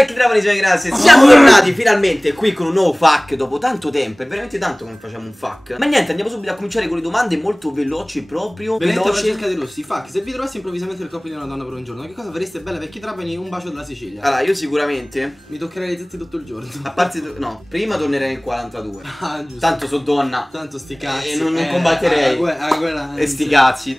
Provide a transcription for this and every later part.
vecchi Trapani, cioè, grazie. Siamo tornati finalmente qui con un nuovo FAQ dopo tanto tempo. È veramente tanto che non facciamo un FAQ. Ma niente, andiamo subito a cominciare con le domande molto veloci proprio. Benvenuti alla ricerca dei rossi. FAQ, se vi trovassi improvvisamente il coppia di una donna per un giorno, che cosa fareste bella vecchi trapani? Un bacio dalla Sicilia. Allora, io sicuramente. Mi toccherei le tette tutto il giorno. A parte. No, prima tornerei nel 42. Ah, giusto. Tanto sono donna. Tanto sti cazzi. E non- non combatterei. ah, ah, quella- E sti cazzi.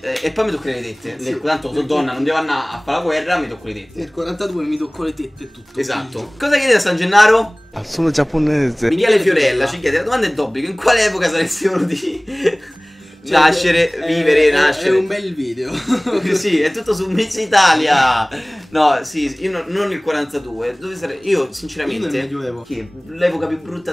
E, e poi mi tocco le tette. Sì. Tanto sono donna, non devo andare a fare la guerra, mi tocco le tette. Nel 42 mi tocco le tette e tutto. Esatto. Cosa chiede a San Gennaro? Sono giapponese. Michele Fiorella ci chiede la domanda è d'obbligo. In quale epoca saresti voluti Cioè, nascere, è- vivere, è- nascere? È un bel video. sì, è tutto su Miss Italia. No, sì, io no- non il 42. Dove sarei? Io, sinceramente. Io nel Medioevo. Che l'epoca più brutta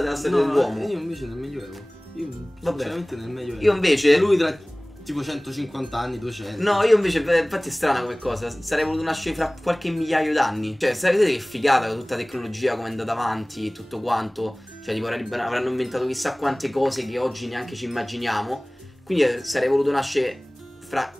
della storia No, dell'uomo. Io invece nel Medioevo. Io Vabbè. sinceramente nel Medioevo. Io invece. Lui tra tipo 150 anni, 200. No, io invece, infatti è strana come cosa, sarei voluto nascere fra qualche migliaio d'anni. Cioè, sapete che figata con tutta la tecnologia come è andata avanti e tutto quanto. Cioè, tipo, avranno inventato chissà quante cose che oggi neanche ci immaginiamo. Quindi eh, sarei voluto nascere fra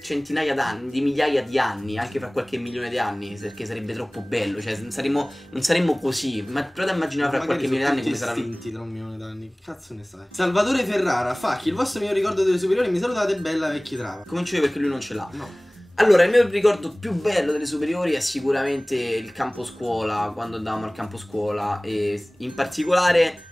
centinaia d'anni, di migliaia di anni, anche fra qualche milione di anni, perché sarebbe troppo bello. Cioè, non saremmo, non saremmo così. Ma provate a immaginare fra qualche milione di anni come saranno. estinti tra un milione d'anni. Che cazzo ne sai? Salvatore Ferrara, Facchi, il vostro mio ricordo delle superiori, mi salutate bella vecchi trava. Comincio io perché lui non ce l'ha. No. Allora, il mio ricordo più bello delle superiori è sicuramente il campo scuola, quando andavamo al campo scuola e in particolare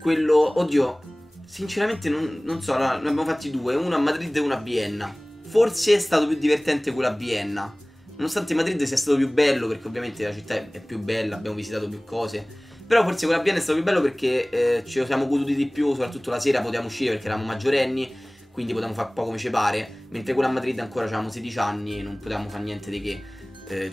quello, oddio, sinceramente non, non so, allora, ne abbiamo fatti due, uno a Madrid e uno a Vienna. Forse è stato più divertente quello a Vienna, nonostante Madrid sia stato più bello perché ovviamente la città è, più bella, abbiamo visitato più cose. Però forse quello a Vienna è stato più bello perché eh, lo siamo goduti di più, soprattutto la sera potevamo uscire perché eravamo maggiorenni quindi potevamo fare un po' come ci pare, mentre quella a Madrid ancora avevamo 16 anni e non potevamo fare niente di che, eh,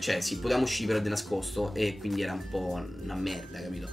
cioè sì, potevamo uscire però di nascosto e quindi era un po' una merda, capito?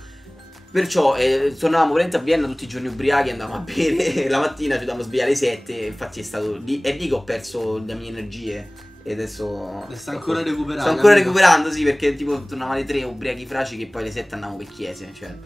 Perciò eh, tornavamo veramente a Vienna tutti i giorni ubriachi, andavamo a bere, la mattina ci dovevamo svegliare alle 7, infatti è stato lì, è lì che ho perso le mie energie e adesso... E sta ancora recuperando. Sto ancora amico. recuperando, sì, perché tipo tornavamo alle 3 ubriachi fraci che poi alle 7 andavamo per chiese, cioè...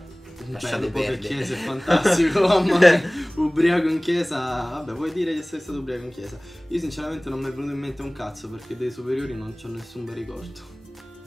Lasciate poi per perdere. chiesa è fantastico, mamma mia. Ubriaco in chiesa. Vabbè, puoi dire di essere stato ubriaco in chiesa. Io sinceramente non mi è venuto in mente un cazzo perché dei superiori non c'ho nessun bel ricordo.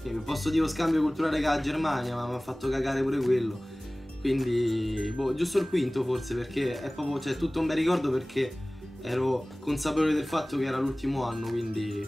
Quindi posso dire lo scambio culturale che ha la Germania, ma mi ha fatto cagare pure quello. Quindi, boh, giusto il quinto forse perché è proprio, cioè, tutto un bel ricordo perché ero consapevole del fatto che era l'ultimo anno, quindi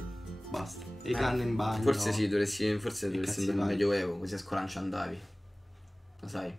basta. E Eh, canne in bagno. Forse sì, dovresti, forse dovresti andare fai? medioevo, così a scuola non ci andavi. Lo sai.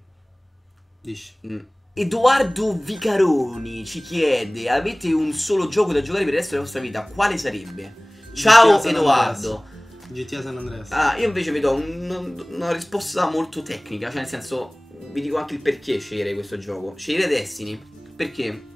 Dici. Mm. Edoardo Vicaroni ci chiede: Avete un solo gioco da giocare per il resto della vostra vita? Quale sarebbe? Ciao Edoardo. GTA San Andreas. Ah, io invece vi do un- una risposta molto tecnica, cioè nel senso, vi dico anche il perché scegliere questo gioco. Scegliere Destiny perché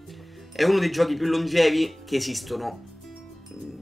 è uno dei giochi più longevi che esistono,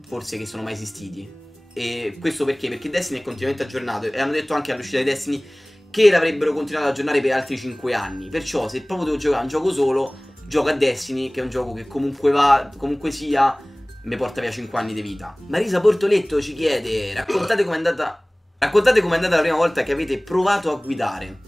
forse che sono mai esistiti. E questo perché? Perché Destiny è continuamente aggiornato e hanno detto anche all'uscita di Destiny che l'avrebbero continuato ad aggiornare per altri 5 anni. Perciò se proprio devo giocare un gioco solo, gioco a Destiny, che è un gioco che comunque va, comunque sia, mi porta via 5 anni di vita. Marisa Portoletto ci chiede: raccontate com'è andata. Raccontate com'è andata la prima volta che avete provato a guidare.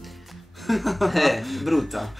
eh, brutta.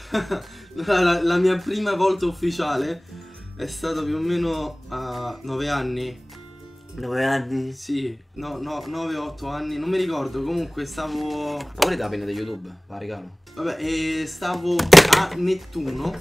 La, la- mia prima volta ufficiale è stata più o meno a 9 anni. 9 anni. Sì, no, no, 9-8 anni, non mi ricordo. Comunque stavo. Ma volete la penna di YouTube? Va, regalo. Vabbè, e stavo a Nettuno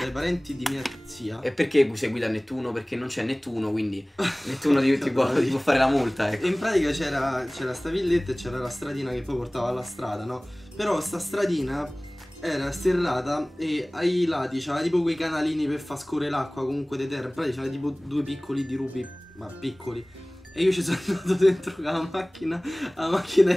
dai parenti di mia zia. E perché si guida Nettuno? Perché non c'è Nettuno, quindi Nettuno ti, ti può, ti può fare la multa, ecco. in pratica c'era, c'era sta villetta e c'era la stradina che poi portava alla strada, no? Però sta stradina era sterrata e ai lati c'era tipo quei canalini per far scorrere l'acqua comunque di terra. In pratica c'era tipo due piccoli dirupi, ma piccoli. E io ci sono andato dentro con la macchina, la macchina è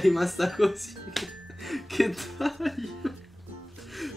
rimasta così. che taglio.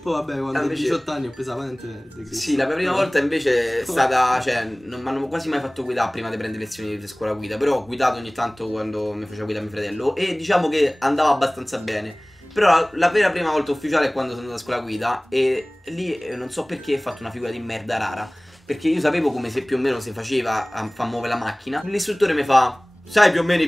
Poi vabbè, quando Ah, ho invece- 18 anni ho preso la patente di Cristo. Sì, la mia prima volta invece è stata, cioè, non mi hanno quasi mai fatto guidare prima di prendere lezioni di scuola guida, però ho guidato ogni tanto quando mi faceva guidare mio fratello e diciamo che andava abbastanza bene. Però la, la vera prima volta ufficiale è quando sono andato a scuola guida e lì eh, non so perché ho fatto una figura di merda rara, perché io sapevo come se più o meno si faceva a far muovere la macchina. L'istruttore mi fa Sai più o meno i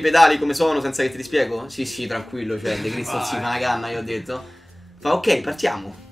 pedali come sono senza che ti spiego? Sì, sì, tranquillo, cioè, De Cristo si fa una canna, io ho detto. Fa, ok, partiamo.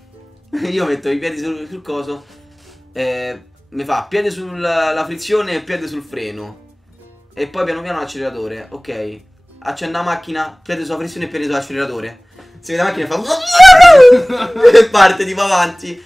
io metto i piedi sul, sul coso, eh, mi fa piede sulla frizione e piede sul freno. E poi piano piano l'acceleratore. Ok. Accenda la macchina, piede sulla frizione e piede sull'acceleratore. Si vede la macchina fa. e parte tipo avanti.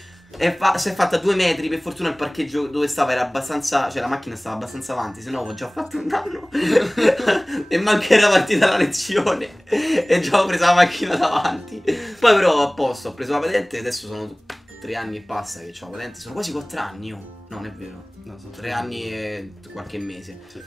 Fa, si è fatta due metri. Per fortuna il parcheggio dove stava era abbastanza. Cioè la macchina stava abbastanza avanti. Se no avevo già fatto un danno. e manca era partita la lezione. e già ho preso la macchina davanti. Poi però a posto, ho preso la patente. E adesso sono tre anni e passa che ho la patente. Sono quasi quattro anni io. No, non è vero. No, sono Tre anni e qualche mese. Sì.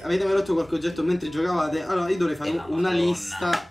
Avete mai rotto qualche oggetto mentre giocavate? Allora, io dovrei fare Eh, una madonna. lista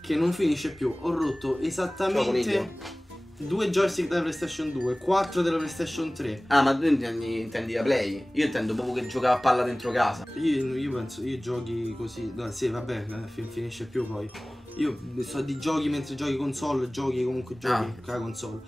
che non finisce più. Ho rotto esattamente. Due joystick della PlayStation 2, quattro della PlayStation 3. Ah, ma tu intendi, intendi la play? Io intendo proprio che giocava a palla dentro casa. Io, io penso, io giochi così. no, sì, vabbè, eh, fin- finisce più poi. Io so di giochi mentre giochi console, giochi comunque giochi Ah. con la console.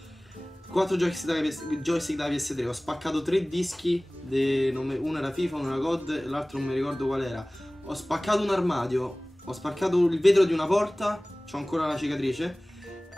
Quattro joystick della PS3, ho spaccato tre dischi, de- me- uno era FIFA, uno era God, e l'altro non mi ricordo qual era. Ho spaccato un armadio, ho spaccato il vetro di una porta, c'ho ancora la cicatrice.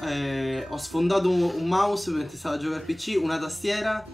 Eh, ho sfondato un, un mouse mentre stavo a giocare al PC, una tastiera.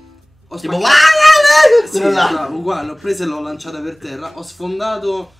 Ho Tipo, spaccato- sì, quello là. bravo, uguale, ho preso e l'ho lanciata per terra. Ho sfondato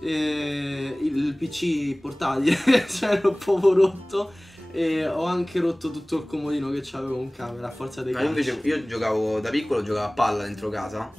eh, il PC portatile, cioè l'ho proprio rotto. E ho anche rotto tutto il comodino che c'avevo in camera a forza dei Ma invece io giocavo da piccolo giocavo a palla dentro casa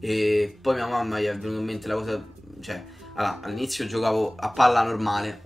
e poi mia mamma gli è venuta in mente la cosa, cioè, allora, all'inizio giocavo a palla normale.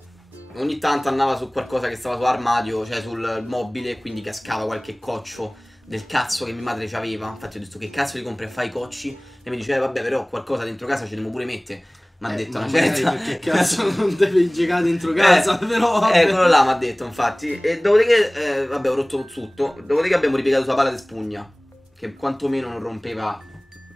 Ogni tanto andava su qualcosa che stava sull'armadio, cioè sul mobile, e quindi cascava qualche coccio del cazzo che mia madre ci aveva. Infatti ho detto che cazzo li compri a fare i cocci? E mi diceva, vabbè, però qualcosa dentro casa ci devo pure mettere. Mi ha Eh, detto una certa. Perché cazzo non devi giocare dentro casa, però vabbè. Eh, quello là mi ha detto, infatti. E dopodiché, eh, vabbè, ho rotto tutto. Dopodiché abbiamo ripiegato sulla palla di spugna. Che quantomeno non rompeva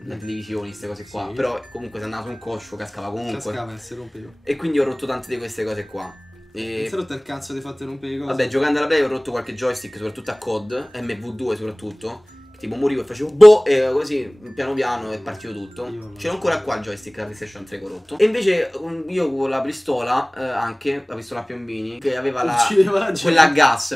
le televisioni, queste cose qua. Sì. Però comunque se andava su un coscio cascava comunque. Cascava e si rompeva. E quindi ho rotto tante di queste cose qua. Non E si è rotto il cazzo di fatte rompere le cose. vabbè, giocando alla play ho rotto qualche joystick, soprattutto a COD, MV2 soprattutto. che Tipo morivo e facevo boh e così piano piano è partito tutto. Io non Ce l'ho so. ancora qua il joystick della PlayStation 3 che ho rotto. E invece io con la pistola, eh, anche la pistola a piombini, che aveva la, la quella a gas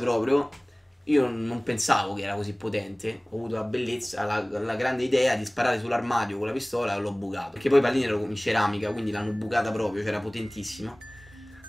proprio. Io non pensavo che era così potente. Ho avuto la bellezza, la, la grande idea di sparare sull'armadio con la pistola e l'ho bucato. Perché poi i pallini erano in ceramica, quindi l'hanno bucata proprio, c'era potentissima.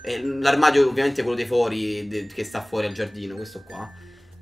E l'armadio, ovviamente, quello dei fuori, de- che sta fuori al giardino, questo qua.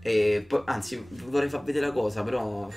E poi, anzi, vorrei far vedere la cosa, però.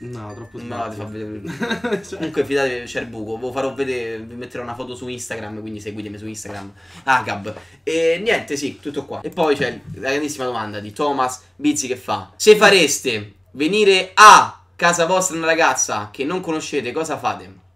No, troppo sbaglio. vedere. Cioè, Comunque fidatevi c'è il buco, ve farò vedere, vi metterò una foto su Instagram, quindi seguitemi su Instagram. Agab. E niente, sì, tutto qua. E poi c'è la grandissima domanda di Thomas Bizzi che fa: Se fareste venire a casa vostra una ragazza che non conoscete, cosa fate?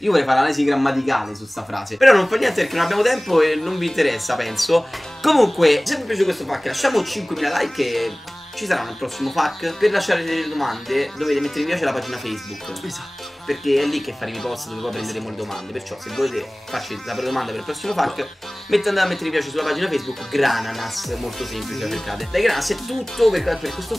Io vorrei fare l'analisi grammaticale su sta frase. Però non fa niente perché non abbiamo tempo e non vi interessa, penso. Comunque, se vi è piaciuto questo pack, lasciamo 5.000 like e ci sarà un prossimo pack. Per lasciare delle domande dovete mettere mi piace alla pagina Facebook. Esatto. Perché è lì che faremo i post dove poi prenderemo le domande. Perciò se volete farci la domanda per il prossimo pack, mettete andate a mettere mi piace sulla pagina Facebook Grananas, molto semplice, cercate. Dai Grananas è tutto per, per questo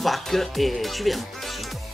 pack e ci vediamo al prossimo.